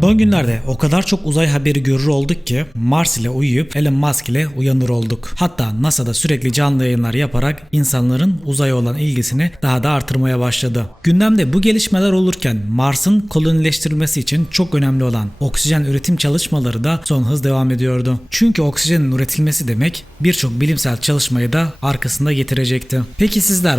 Son günlerde o kadar çok uzay haberi görür olduk ki Mars ile uyuyup Elon Musk ile uyanır olduk. Hatta NASA'da sürekli canlı yayınlar yaparak insanların uzaya olan ilgisini daha da artırmaya başladı. Gündemde bu gelişmeler olurken Mars'ın kolonileştirilmesi için çok önemli olan oksijen üretim çalışmaları da son hız devam ediyordu. Çünkü oksijenin üretilmesi demek birçok bilimsel çalışmayı da arkasında getirecekti. Peki sizler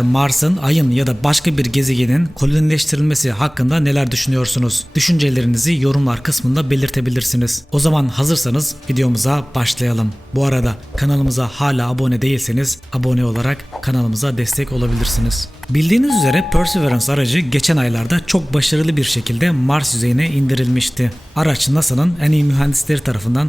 Mars'ın, Ay'ın ya da başka bir gezegenin kolonileştirilmesi hakkında neler düşünüyorsunuz? Düşüncelerinizi yorumlar kısmında belirtebilirsiniz. O zaman hazırsanız videomuza başlayalım. Bu arada kanalımıza hala abone değilseniz abone olarak kanalımıza destek olabilirsiniz. Bildiğiniz üzere Perseverance aracı geçen aylarda çok başarılı bir şekilde Mars yüzeyine indirilmişti. Araç NASA'nın en iyi mühendisleri tarafından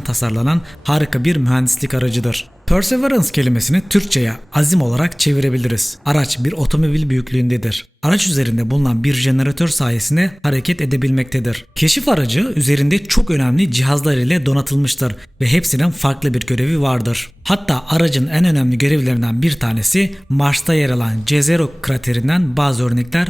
tasarlanan harika bir mühendislik aracıdır. Perseverance kelimesini Türkçe'ye azim olarak çevirebiliriz. Araç bir otomobil büyüklüğündedir. Araç üzerinde bulunan bir jeneratör sayesinde hareket edebilmektedir. Keşif aracı üzerinde çok önemli cihazlar ile donatılmıştır ve hepsinin farklı bir görevi vardır. Hatta aracın en önemli görevlerinden bir tanesi Mars'ta yer alan Jezero kraterinden bazı örnekler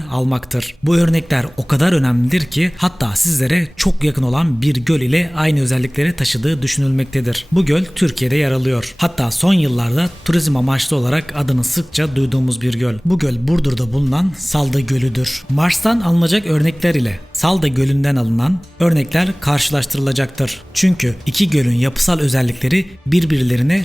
almaktır. Bu örnekler o kadar önemlidir ki hatta sizlere çok yakın olan bir göl ile aynı özellikleri taşıdığı düşünülmektedir. Bu göl Türkiye'de yer alıyor. Hatta son yıllarda turizm amaçlı olarak adını sıkça duyduğumuz bir göl. Bu göl Burdur'da bulunan Salda Gölü'dür. Mars'tan alınacak örnekler ile Salda Gölü'nden alınan örnekler karşılaştırılacaktır. Çünkü iki gölün yapısal özellikleri birbirlerine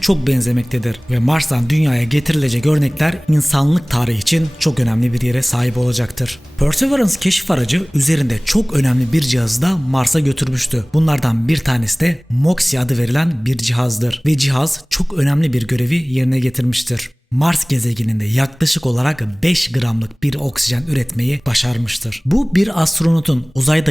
çok benzemektedir ve Mars'tan dünyaya getirilecek örnekler insanlık tarihi için çok önemli bir yere sahip olacaktır. Perseverance keşif aracı üzerinde çok önemli bir cihazı da Mars'a götürmüştü. Bunlardan bir tanesi de MOXIE adı verilen bir cihazdır ve cihaz çok önemli bir görevi yerine getirmiştir. Mars gezegeninde yaklaşık olarak 5 gramlık bir oksijen üretmeyi başarmıştır. Bu bir astronotun uzayda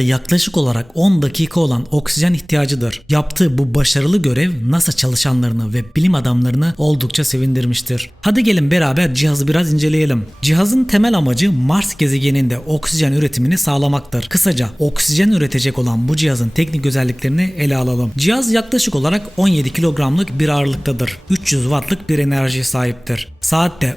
yaklaşık olarak 10 dakika olan oksijen ihtiyacıdır. Yaptığı bu başarılı görev NASA çalışanlarını ve bilim adamlarını oldukça sevindirmiştir. Hadi gelin beraber cihazı biraz inceleyelim. Cihazın temel amacı Mars gezegeninde oksijen üretimini sağlamaktır. Kısaca oksijen üretecek olan bu cihazın teknik özelliklerini ele alalım. Cihaz yaklaşık olarak 17 kilogramlık bir ağırlıktadır. 300 wattlık bir enerjiye sahiptir. Saatte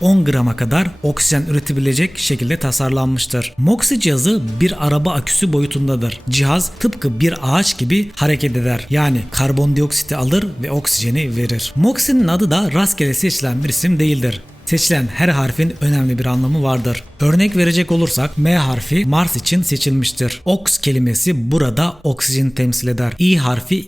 10 grama kadar oksijen üretebilecek şekilde tasarlanmıştır. MOXIE cihazı bir araba aküsü boyutundadır. Cihaz tıpkı bir ağaç gibi hareket eder. Yani karbondioksiti alır ve oksijeni verir. MOXIE'nin adı da rastgele seçilen bir isim değildir. Seçilen her harfin önemli bir anlamı vardır. Örnek verecek olursak M harfi Mars için seçilmiştir. Ox kelimesi burada oksijen temsil eder. I harfi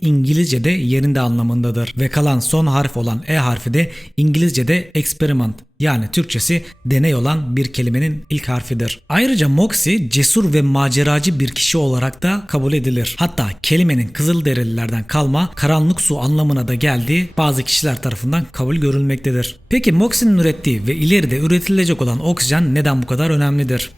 İngilizce'de yerinde anlamındadır ve kalan son harf olan E harfi de İngilizce'de experiment yani Türkçesi deney olan bir kelimenin ilk harfidir. Ayrıca Moxie cesur ve maceracı bir kişi olarak da kabul edilir. Hatta kelimenin Kızılderililerden kalma karanlık su anlamına da geldiği bazı kişiler tarafından kabul görülmektedir. Peki Moxie'nin ürettiği ve ileride üretilecek olan oksijen neden bu kadar önemlidir?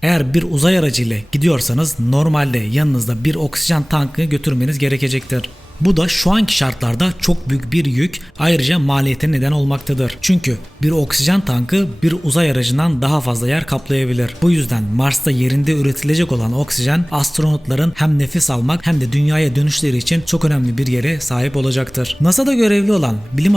Eğer bir uzay aracı ile gidiyorsanız normalde yanınızda bir oksijen tankı götürmeniz gerekecektir. Bu da şu anki şartlarda çok büyük bir yük ayrıca maliyete neden olmaktadır. Çünkü bir oksijen tankı bir uzay aracından daha fazla yer kaplayabilir. Bu yüzden Mars'ta yerinde üretilecek olan oksijen astronotların hem nefes almak hem de dünyaya dönüşleri için çok önemli bir yere sahip olacaktır. NASA'da görevli olan bilim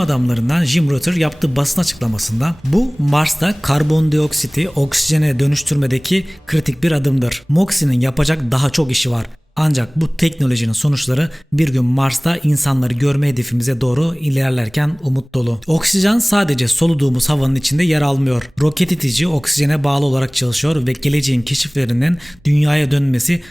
adamlarından Jim Rutter yaptığı basın açıklamasında bu Mars'ta karbondioksiti oksijene dönüştürmedeki kritik bir adımdır. MOXIE'nin yapacak daha çok işi var. Ancak bu teknolojinin sonuçları bir gün Mars'ta insanları görme hedefimize doğru ilerlerken umut dolu. Oksijen sadece soluduğumuz havanın içinde yer almıyor. Roket itici oksijene bağlı olarak çalışıyor ve geleceğin keşiflerinin dünyaya dönmesi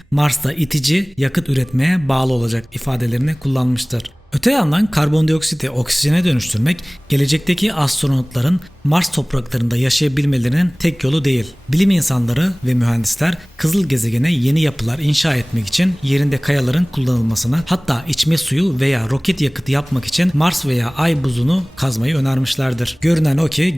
Mars'ta itici yakıt üretmeye bağlı olacak ifadelerini kullanmıştır. Öte yandan karbondioksiti oksijene dönüştürmek gelecekteki astronotların Mars topraklarında yaşayabilmelerinin tek yolu değil. Bilim insanları ve mühendisler kızıl gezegene yeni yapılar inşa etmek için yerinde kayaların kullanılmasını hatta içme suyu veya roket yakıtı yapmak için Mars veya Ay buzunu kazmayı önermişlerdir. Görünen o ki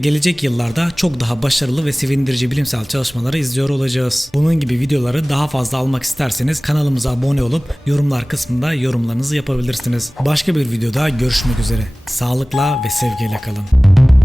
gelecek yıllarda çok daha başarılı ve sevindirici bilimsel çalışmaları izliyor olacağız. Bunun gibi videoları daha fazla almak isterseniz kanalımıza abone olup yorumlar kısmında yorumlarınızı yapabilirsiniz. Başka bir videoda görüşmek üzere. Sağlıkla ve sevgiyle kalın.